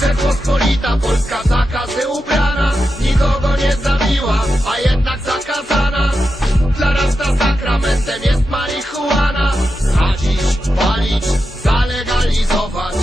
Rzeczpospolita Polska zakazy ubrana Nikogo nie zabiła, a jednak zakazana. Dla nas na sakramentem jest marihuana. Sadzić, palić, zalegalizować.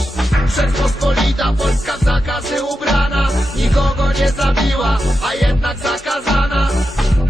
Rzeczpospolita Polska zakazy ubrana Nikogo nie zabiła, a jednak zakazana.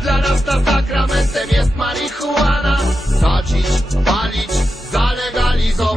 Dla nas na sakramentem jest marihuana. Sadzić, palić,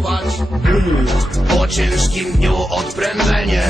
Buch, po ciężkim dniu odprężenie.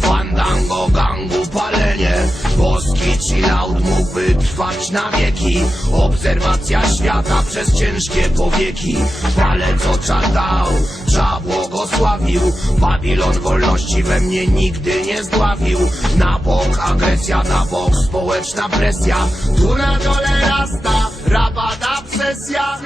Fandango, gangu, palenie. Boski chillout mógłby trwać na wieki. Obserwacja świata przez ciężkie powieki. Palec oczar dał, Cza błogosławił Babilon wolności we mnie nigdy nie zdławił. Na bok agresja, na bok społeczna presja. Tu na dole rasta, rabata obsesja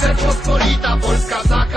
Rzeczpospolita Polska zakazy